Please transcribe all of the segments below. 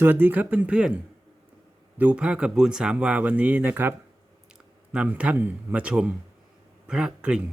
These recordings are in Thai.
สวัสดีครับเพื่อนๆ ดูภาพกับบูญสามวาวันนี้นะครับนำท่านมาชมพระกริ่ง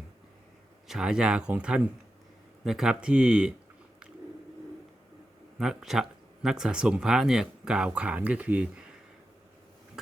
ฉายาของท่านนะครับที่นักนักสะสมพระเนี่ยกล่าวขานก็คือ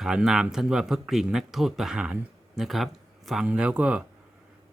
ขานนามท่านว่าพระกริ่งนักโทษประหารนะครับ ฟังแล้วก็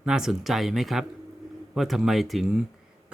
น่าสนใจไหมครับ ว่าทำไมถึง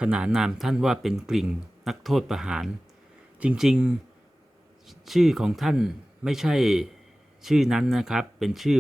ขนานนามท่านว่าเป็นกริ่งนักโทษประหาร จริง ๆ ชื่อของท่านไม่ใช่ชื่อนั้นนะครับ เป็นชื่อ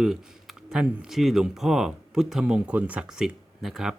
ท่านชื่อหลวงพ่อพุทธมงคลศักดิ์สิทธิ์นะครับ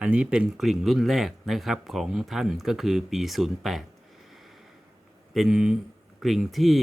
อันนี้เป็นกลิ่งรุ่นแรกนะครับของท่านก็คือปี 08 เป็นกลิ่งที่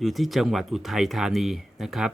อยู่ที่จังหวัดอุทัยธานีนะครับ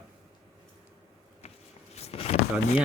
ตอนนี้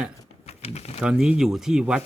ตอนนี้อยู่ที่วัด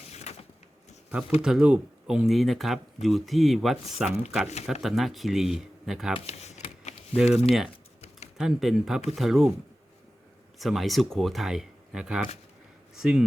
พระพุทธรูปองค์นี้นะครับ อยู่ที่วัดสังกัดรัตนคีรีนะครับ เดิมเนี่ยท่านเป็นพระพุทธรูปสมัยสุขโขทัยนะครับ ซึ่ง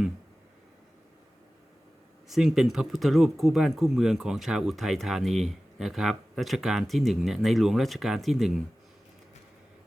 ซึ่งเป็นพระพุทธรูปคู่บ้านคู่เมืองของชาวอุทัยธานีนะครับรัชกาลที่หนึ่งเนี่ยในหลวงรัชกาลที่หนึ่ง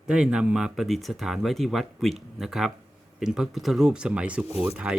ได้นำมาประดิษฐานไว้ที่วัดกวิดนะครับ เป็นพระพุทธรูปสมัยสุขโขทัย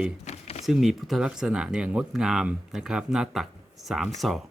ซึ่งมีพุทธลักษณะเนี่ยงดงามนะครับ หน้าตักสามศอก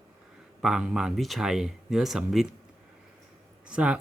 ปางมารวิชัย เนื้อสำริด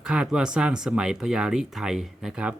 คาดว่าสร้างสมัยพญาลิไทยนะครับ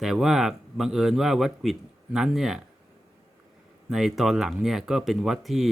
แต่ว่าบังเอิญว่าวัดกวิดนั้นเนี่ยในตอนหลังเนี่ยก็เป็นวัดที่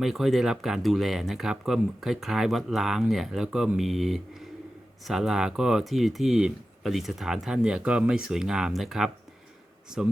ไม่ค่อยได้รับการดูแลนะครับ ก็คล้ายๆ วัดล้างเนี่ยแล้วก็มีศาลาก็ที่ที่ประดิษฐานท่านเนี่ยก็ไม่สวยงามนะครับ สม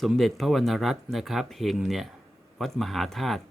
สมเด็จพระวรรณรัตน์นะครับเฮงเนี่ยวัดมหาธาตุ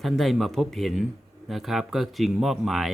ท่านได้มาพบเห็นนะครับ ก็จึงมอบหมาย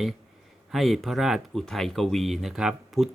ให้พระราชอุทัยกวีนะครับ พุทธ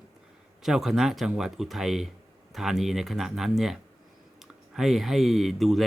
เจ้าคณะจังหวัดอุทัยธานีในขณะนั้นเนี่ยให้ให้ดูแล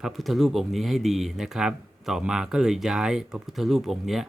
พระพุทธรูปองค์นี้ให้ดีนะครับ ต่อมาก็เลยย้ายพระพุทธรูปองค์นี้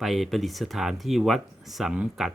ไปประดิษฐานที่วัดสังกัด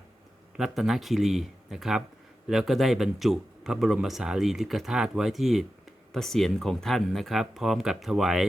รัตนคีรีนะครับ แล้วก็ได้บรรจุพระบรมสารีริกธาตุไว้ที่พระเศียรของท่านนะครับ พร้อมกับถวาย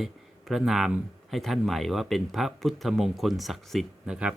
พระนามให้ท่านใหม่ว่าเป็นพระพุทธมงคลศักดิ์สิทธิ์นะครับ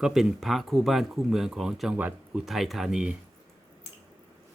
ก็เป็นพระคู่บ้านคู่เมืองของจังหวัดอุทัยธานี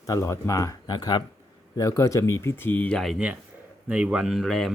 ตลอดมานะครับ แล้วก็จะมีพิธีใหญ่เนี่ยในวันแรม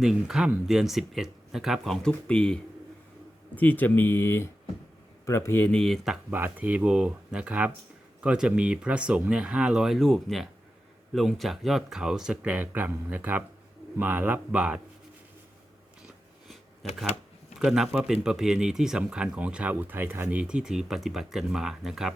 หนึ่งค่ำเดือน 11นะครับของทุกปี ที่จะมีประเพณีตักบาตรเทโวนะครับ ก็จะมีพระสงฆ์เนี่ยห้าร้อยรูปเนี่ยลงจากยอดเขาสแกรกรังนะครับ มารับบาตรนะครับ ก็นับว่าเป็นประเพณีที่สำคัญของชาวอุทัยธานีที่ถือปฏิบัติกันมานะครับ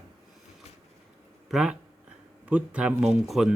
พระพุทธมงคล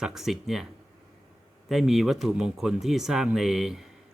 ศักดิ์สิทธิ์เนี่ยได้มีวัตถุมงคลที่สร้างใน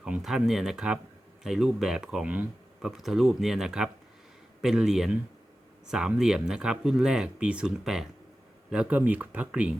ของท่านเนี่ยนะครับ ในรูปแบบของพระพุทธรูปเนี่ยนะครับ เป็นเหรียญสามเหลี่ยมนะครับ รุ่นแรกปี 08 แล้วก็มีพระกริ่ง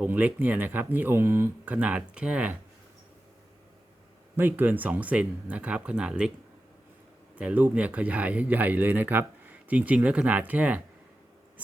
องค์เล็กเนี่ยนะครับ นี่องค์ขนาดแค่ ไม่เกิน 2 เซนนะครับ ขนาดเล็ก แต่รูปเนี่ยขยายใหญ่เลยนะครับ จริง ๆ แล้วขนาดแค่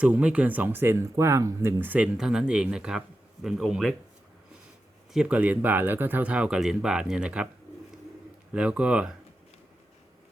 สูงไม่เกิน 2 เซนกว้าง 1 เซนเท่านั้นเองนะครับ เป็นองค์เล็ก เทียบกับเหรียญบาทแล้วก็เท่า ๆกับเหรียญบาทเนี่ยนะครับ แล้วก็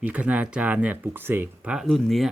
มีคณาจารย์เนี่ยปลุกเสกพระรุ่นเนี้ย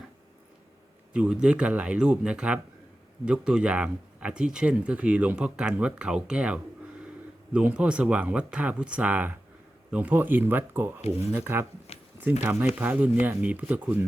อยู่ด้วยกันหลายรูปนะครับ ยกตัวอย่างอาทิเช่น ก็คือหลวงพ่อกันวัดเขาแก้ว หลวงพ่อสว่างวัดท่าพุทธาหลวงพ่ออินวัดเกาะหงนะครับ ซึ่งทำให้พระรุ่นนี้มีพุทธคุณ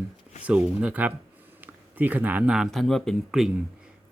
สูงนะครับ ที่ขนานนามท่านว่าเป็นกริ่ง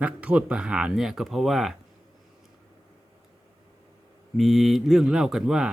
นักโทษประหารเนี่ยก็เพราะว่า มีเรื่องเล่ากันว่า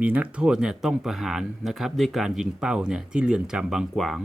มีนักโทษเนี่ยต้องประหารนะครับ ด้วยการยิงเป้าเนี่ยที่เรือนจำบางขวาง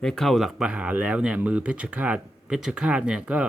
ได้เข้าหลักประหารแล้วเนี่ยมือเพชฌฆาตเพชฌฆาตเนี่ยก็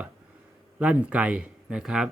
ลั่นไกนะครับ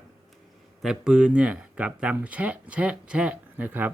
แต่ปืนเนี่ยกลับดังแชะแชะแชะนะครับ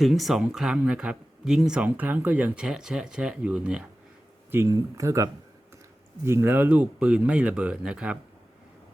ถึงสองครั้งนะครับ ยิงสองครั้งก็ยังแชะแชะแชะอยู่เนี่ยยิงเท่ากับยิงแล้วลูกปืนไม่ระเบิดนะครับ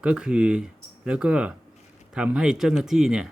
ก็คือแล้วก็ทำให้เจ้าหน้าที่เนี่ย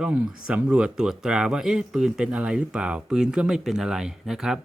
ต้องสำรวจตรวจตราว่าเอ๊ะปืนเป็นอะไรหรือเปล่า ปืนก็ไม่เป็นอะไรนะครับ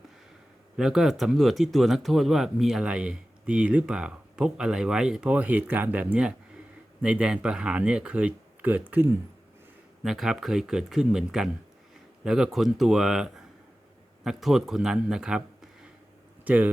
แล้วก็สำรวจที่ตัวนักโทษว่ามีอะไรดีหรือเปล่า พกอะไรไว้ เพราะว่าเหตุการณ์แบบเนี้ยในแดนประหารเนี่ยเคยเกิดขึ้นนะครับ เคยเกิดขึ้นเหมือนกัน แล้วก็ค้นตัวนักโทษคนนั้นนะครับ เจอ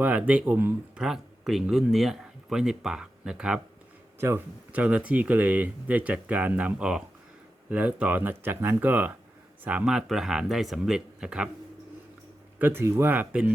ว่าได้อมพระกลิ่งรุ่นเนี้ยไว้ในปากนะครับ เจ้าเจ้าหน้าที่ก็เลยได้จัดการนำออก แล้วต่อจากนั้นก็สามารถประหารได้สำเร็จนะครับ ก็ถือว่าเป็น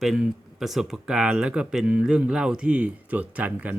เป็นประสบการณ์แล้วก็เป็นเรื่องเล่าที่โจดจันกัน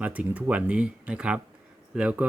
มาถึงทุกวันนี้นะครับ แล้วก็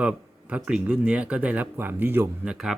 พระกริ่งรุ่นเนี้ยก็ได้รับความนิยมนะครับ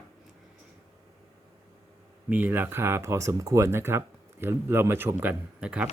มีราคาพอสมควรนะครับ เดี๋ยวเรามาชมกันนะครับ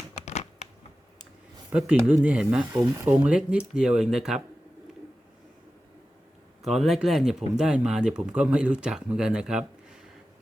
พระกิ่งรุ่นนี้เห็นไหมองค์องเล็กนิดเดียวเองนะครับ ตอนแรกๆเนี่ยผมได้มาเนี่ยผมก็ไม่รู้จักเหมือนกันนะครับ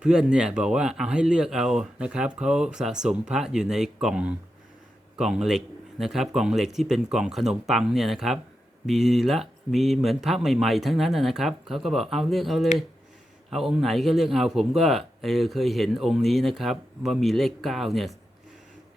เพื่อนเนี่ยบอกว่าเอาให้เลือกเอานะครับเขาสะสมพระอยู่ในกล่องกล่องเหล็กนะครับ กล่องเหล็กที่เป็นกล่องขนมปังเนี่ยนะครับ มีละมีเหมือนพระใหม่ ๆ ทั้งนั้นนะครับเขาก็บอกเอาเลือกเอาเลย เอาองค์ไหนก็เลือกเอาผมก็เออเคยเห็นองค์นี้นะครับ ว่ามีเลขเก้าเนี่ย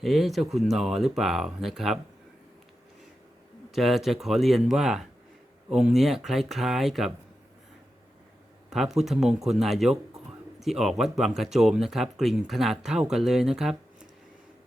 เอ๊ะเจ้าคุณนอหรือเปล่านะครับ จะจะขอเรียนว่าองค์เนี้ยคล้ายๆกับพระพุทธมงคลนายกที่ออกวัดวังกระโจมนะครับ กลิ่งขนาดเท่ากันเลยนะครับ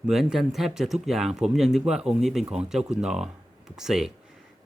เหมือนกันแทบจะทุกอย่าง ผมยังนึกว่าองค์นี้เป็นของเจ้าคุณนอปลุกเสก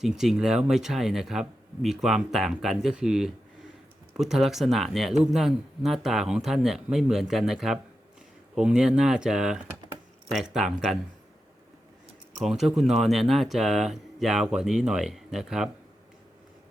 จริงๆแล้วไม่ใช่นะครับ มีความต่างกันก็คือ พุทธลักษณะเนี่ยรูปร่างหน้าตาของท่านเนี่ยไม่เหมือนกันนะครับ องค์เนี้ยน่าจะแตกต่างกัน ของเจ้าคุณนอเนี่ยน่าจะยาวกว่านี้หน่อยนะครับ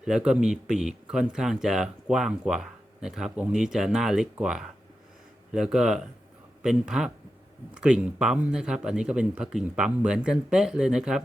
แล้วก็มีปีกค่อนข้างจะกว้างกว่านะครับ องค์นี้จะหน้าเล็กกว่า แล้วก็เป็นพระกลิ่งปั๊มนะครับ อันนี้ก็เป็นพระกลิ่งปั๊มเหมือนกันเป๊ะเลยนะครับ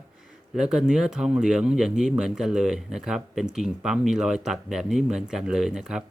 แล้วก็เนื้อทองเหลืองอย่างนี้เหมือนกันเลยนะครับ เป็นกิ่งปั๊มมีรอยตัดแบบนี้เหมือนกันเลยนะครับ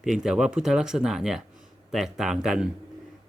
เพียงแต่ว่าพุทธลักษณะเนี่ยแตกต่างกัน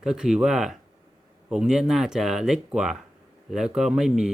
ก็คือว่าองค์นี้น่าจะเล็กกว่า แล้วก็ไม่มี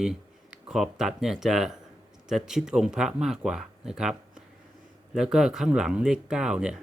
ขอบตัดเนี่ยจะจะชิดองค์พระมากกว่านะครับ แล้วก็ข้างหลังเลข9เนี่ย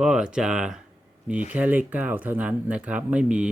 ก็จะมีแค่เลข 9 เท่านั้นนะครับ ไม่มี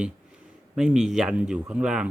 ไม่มียันอยู่ข้างล่าง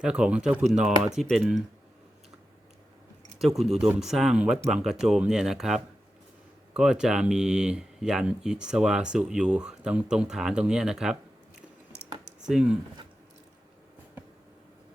ถ้าของเจ้าคุณนอที่เป็น เจ้าคุณอุดมสร้างวัดวังกระโจมเนี่ยนะครับ ก็จะมียันอิสวาสุอยู่ตรงตรงฐานตรงนี้นะครับ ซึ่ง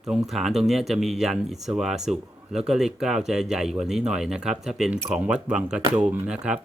ตรงฐานตรงนี้จะมียันอิสวาสุ แล้วก็เลข9จะใหญ่กว่านี้หน่อยนะครับ ถ้าเป็นของวัดวังกระโจมนะครับ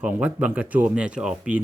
ของวัดวังกระโจมเนี่ยจะออกปี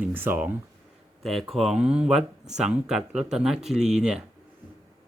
12 แต่ของวัดสังกัดรัตนคีรีเนี่ย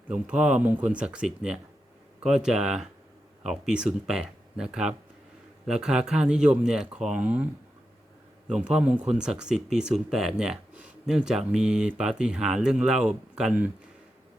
หลวงพ่อมงคลศักดิ์สิทธิ์เนี่ยก็จะ ออกปี 08 นะครับ ราคาค่านิยมเนี่ยของหลวงพ่อมงคลศักดิ์สิทธิ์ปี 08 เนี่ย เนื่องจากมีปาฏิหาริย์เรื่องเล่ากัน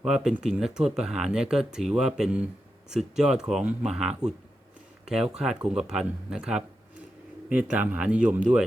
ว่าเป็นกิ่งนักโทษประหารเนี่ยก็ถือว่าเป็นสุดยอดของมหาอุดแคล้วคลาดคงกระพันนะครับ เมตตามหานิยมด้วย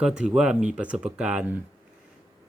ก็ถือว่ามีประสบการณ์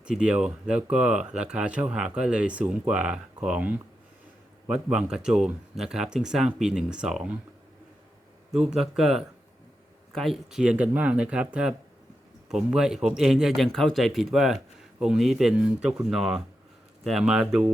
ทีเดียว แล้วก็ราคาเช่าหาก็เลยสูงกว่าของ วัดวังกระโจมนะครับ ซึ่งสร้างปี 12 รูปแลักษณ์ก็ใกล้เคียงกันมากนะครับ ถ้าผมว่าผมเองเนี่ยยังเข้าใจผิดว่าองค์นี้เป็นเจ้าคุณนอ แต่มาดู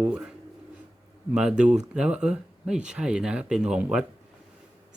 มาดูแล้วเออไม่ใช่นะครับเป็นของวัด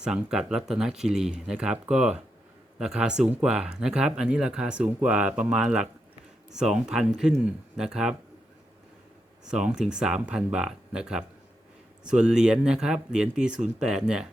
สังกัดรัตนคีรีนะครับ ก็ราคาสูงกว่านะครับ อันนี้ราคาสูงกว่าประมาณหลัก 2,000 ขึ้นนะครับ2ถึง3,000 บาทนะครับ ส่วนเหรียญนะครับ เหรียญปี 08 เนี่ย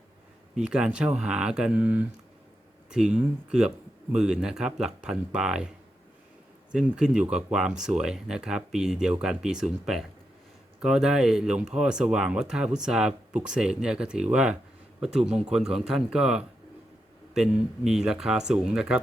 มีการเช่าหากันถึงเกือบหมื่นนะครับ หลักพันปลาย ซึ่งขึ้นอยู่กับความสวยนะครับ ปีเดียวกันปี 08 ก็ได้หลวงพ่อสว่างวัดท่าพุทราปลุกเสกเนี่ยก็ถือว่าวัตถุมงคลของท่านก็เป็นมีราคาสูงนะครับ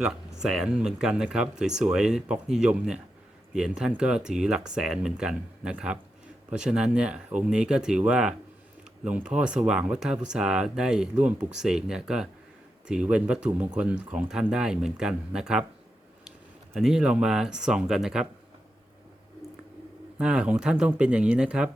หลักแสนเหมือนกันนะครับ สวยๆปอกนิยมเนี่ยเหรียญท่านก็ถือหลักแสนเหมือนกันนะครับ เพราะฉะนั้นเนี่ยองค์นี้ก็ถือว่าหลวงพ่อสว่างวัดท่าพุทราได้ร่วมปลุกเสกเนี่ยก็ถือเป็นวัตถุมงคลของท่านได้เหมือนกันนะครับ อันนี้เรามาส่องกันนะครับ หน้าของท่านต้องเป็นอย่างนี้นะครับ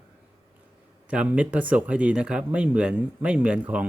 จำเม็ดพระศกให้ดีนะครับ ไม่เหมือนไม่เหมือนของ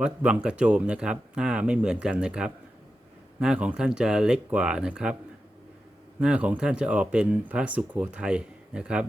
วัดวังกระโจมนะครับ หน้าไม่เหมือนกันนะครับ หน้าของท่านจะเล็กกว่านะครับ หน้าของท่านจะออกเป็นพระสุขโขทัยนะครับ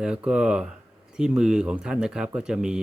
แล้วก็ที่มือของท่านนะครับก็จะมี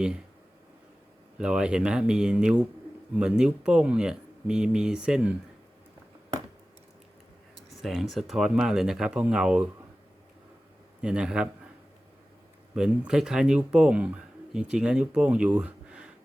รอยเห็นไหมฮะมีนิ้วเหมือนนิ้วโป้งเนี่ยมีมีเส้น แสงสะท้อนมากเลยนะครับ เพราะเงาเนี่ยนะครับ เหมือนคล้าย ๆ นิ้วโป้ง จริง ๆ แล้วนิ้วโป้งอยู่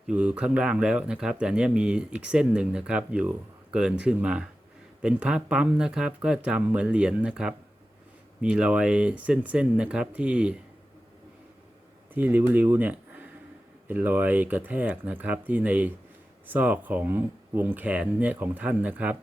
อยู่ข้างล่างแล้วนะครับ แต่อันเนี้ยมีอีกเส้นหนึ่งนะครับ อยู่เกินขึ้นมา เป็นพระปั๊มนะครับ ก็จำเหมือนเหรียญนะครับ มีรอยเส้นๆนะครับที่ ที่ริ้วๆเนี่ยเป็นรอยกระแทกนะครับ ที่ในซอกของวงแขนเนี่ยของท่านนะครับ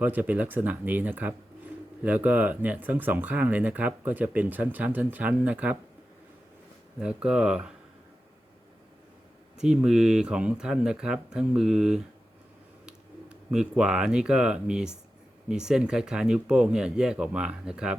ก็จะเป็นลักษณะนี้นะครับ แล้วก็เนี่ยทั้งสองข้างเลยนะครับ ก็จะเป็นชั้นๆชั้นๆนะครับ แล้วก็ ที่มือของท่านนะครับ ทั้งมือ มือขวานี่ก็มีมีเส้นคล้ายๆนิ้วโป้งเนี่ยแยกออกมานะครับ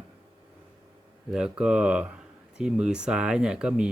แล้วก็ ที่มือซ้ายเนี่ยก็มี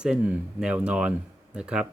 เส้นแนวนอนนะครับ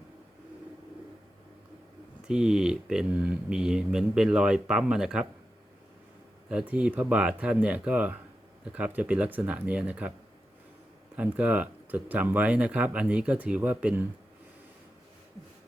ที่เป็นมีเหมือนเป็นรอยปั๊มนะครับ แล้วที่พระบาทท่านเนี่ยก็นะครับจะเป็นลักษณะนี้นะครับ ท่านก็จดจำไว้นะครับ อันนี้ก็ถือว่าเป็น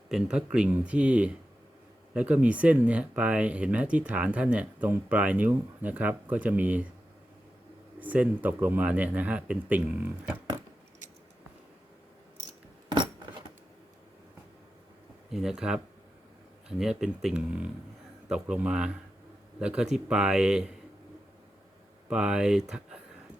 เป็นพระกริ่งที่แล้วก็มีเส้นเนี่ยปลายเห็นไหมที่ฐานท่านเนี่ยตรงปลายนิ้วนะครับ ก็จะมีเส้นตกลงมาเนี่ยนะฮะเป็นติ่ง นี่นะครับ อันนี้เป็นติ่งตกลงมา แล้วก็ที่ปลายปลายเท้า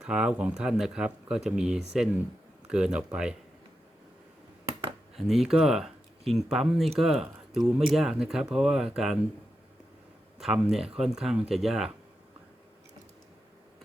เท้าของท่านนะครับ ก็จะมีเส้นเกินออกไป อันนี้ก็กิ่งปั๊มนี่ก็ดูไม่ยากนะครับ เพราะว่าการทำเนี่ยค่อนข้างจะยาก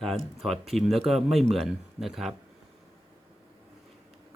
การถอดพิมพ์แล้วก็ไม่เหมือนนะครับ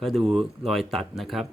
ก็ดูรอยตัดนะครับ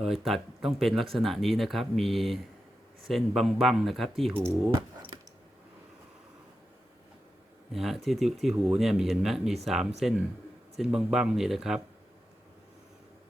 รอยตัดต้องเป็นลักษณะนี้นะครับ มีเส้นบังๆนะครับที่หูนะฮะที่ที่ที่หูเนี่ยมีเห็นไหมมีสามเส้นเส้นบังๆนี่นะครับ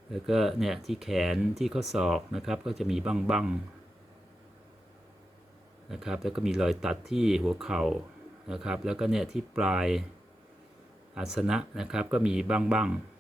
แล้วก็เนี่ยที่แขนที่ข้อศอกนะครับ ก็จะมีบังๆนะครับ แล้วก็มีรอยตัดที่หัวเข่านะครับ แล้วก็เนี่ยที่ปลายอาสนะนะครับ ก็มีบ้างๆ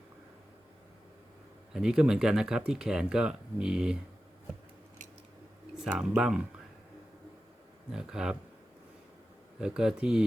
อันนี้ก็เหมือนกันนะครับที่แขนก็มีสามบ้างนะครับ แล้วก็ที่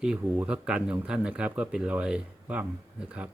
ที่หูพระกันของท่านนะครับ ก็เป็นรอยบ้างนะครับ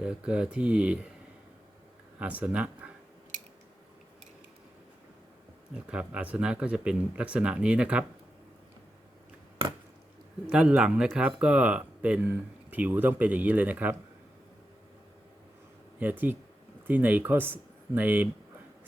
แล้วก็ที่อาสนะนะครับอาสนะก็จะเป็นลักษณะนี้นะครับ ด้านหลังนะครับก็เป็น ผิวต้องเป็นอย่างนี้เลยนะครับเนี่ยที่ที่ในข้อใน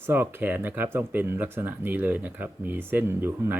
ซอกแขนนะครับ ต้องเป็นลักษณะนี้เลยนะครับ มีเส้นอยู่ข้างใน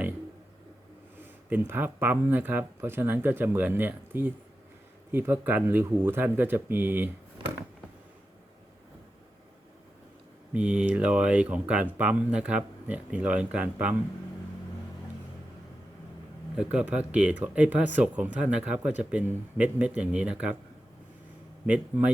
เป็นผ้าปั๊มนะครับ เพราะฉะนั้นก็จะเหมือนเนี่ยที่ที่พระกันหรือหูท่านก็จะมี มีรอยของการปั๊มนะครับเนี่ยมีรอยของการปั๊ม แล้วก็พระเกศของไอ้พระศกของท่านนะครับ ก็จะเป็นเม็ดเม็ดๆอย่างนี้นะครับ เม็ดไม่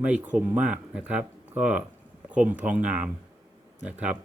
ไม่คมมากนะครับ ก็คมพองงามนะครับ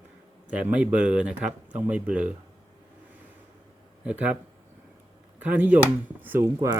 แต่ไม่เบลอนะครับ ต้องไม่เบลอนะครับ ค่านิยมสูงกว่า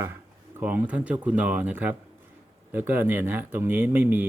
ของท่านเจ้าคุณนอนะครับ แล้วก็เนี่ยนะฮะตรงนี้ไม่มี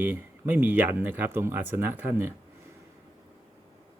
ไม่มียันนะครับ ตรงอาสนะท่านเนี่ย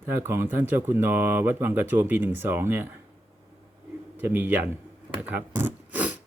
ถ้าของท่านเจ้าคุณนอวัดวังกระโจมปีหนึ่งสองเนี่ย จะมียันนะครับ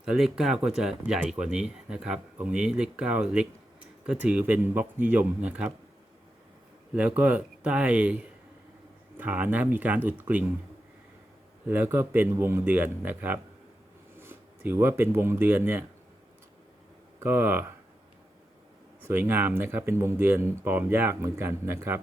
แล้วเลข 9 ก็จะใหญ่กว่านี้นะครับ ตรงนี้เลข 9 เล็กก็ถือเป็นบล็อกนิยมนะครับ แล้วก็ใต้ฐานนะมีการอุดกลิ่ง แล้วก็เป็นวงเดือนนะครับ ถือว่าเป็นวงเดือนเนี่ยก็สวยงามนะครับ เป็นวงเดือนปลอมยากเหมือนกันนะครับ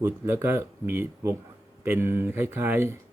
อุดแล้วก็มีวงเป็นคล้ายๆ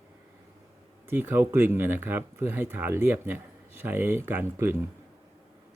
ที่เขากลึงนะครับ เพื่อให้ฐานเรียบเนี่ยใช้การกลึง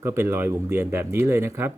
ก็เป็นรอยวงเดือนแบบนี้เลยนะครับ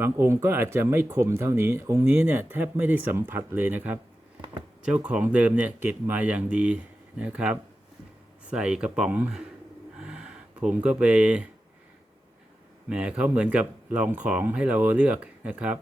บางองค์ก็อาจจะไม่คมเท่านี้ องค์นี้เนี่ยแทบไม่ได้สัมผัสเลยนะครับ เจ้าของเดิมเนี่ยเก็บมาอย่างดีนะครับ ใส่กระป๋อง ผมก็ไปแหมเขาเหมือนกับลองของให้เราเลือกนะครับ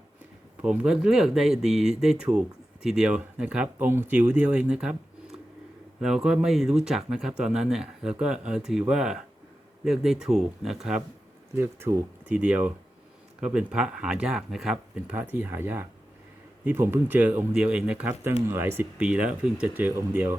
ผมก็เลือกได้ดีได้ถูกทีเดียวนะครับ องค์จิ๋วเดียวเองนะครับ เราก็ไม่รู้จักนะครับตอนนั้นเนี่ยเราก็ถือว่าเลือกได้ถูกนะครับ เลือกถูกทีเดียว ก็เป็นพระหายากนะครับ เป็นพระที่หายาก นี่ผมเพิ่งเจอองค์เดียวเองนะครับ ตั้งหลายสิบปีแล้วเพิ่งจะเจอองค์เดียว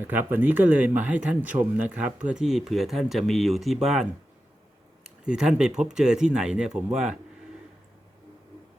นะครับ วันนี้ก็เลยมาให้ท่านชมนะครับ เพื่อที่เผื่อท่านจะมีอยู่ที่บ้าน หรือท่านไปพบเจอที่ไหนเนี่ยผมว่า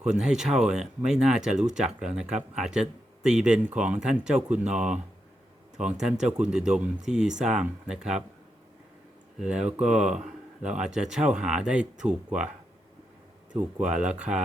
คนให้เช่าเนี่ยไม่น่าจะรู้จักแล้วนะครับ อาจจะตีเป็นของท่านเจ้าคุณนอ ของท่านเจ้าคุณอุดมที่สร้างนะครับ แล้วก็เราอาจจะเช่าหาได้ถูกกว่า ถูกกว่าราคา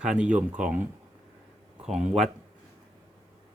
ค่านิยมของของวัด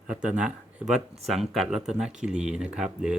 รัตนะวัดสังกัดรัตนคีรีนะครับ หรือ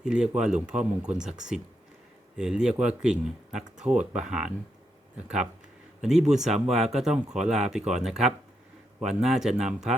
ที่เรียกว่าหลวงพ่อมงคลศักดิ์สิทธิ์ หรือเรียกว่ากลิ่งนักโทษประหารนะครับ วันนี้บุญสามวาก็ต้องขอลาไปก่อนนะครับ วันหน้าจะนำพระ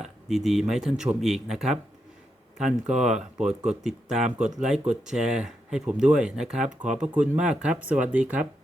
ดีๆมาให้ท่านชมอีกนะครับ ท่านก็โปรดกดติดตามกดไลค์กดแชร์ให้ผมด้วยนะครับ ขอบพระคุณมากครับ สวัสดีครับ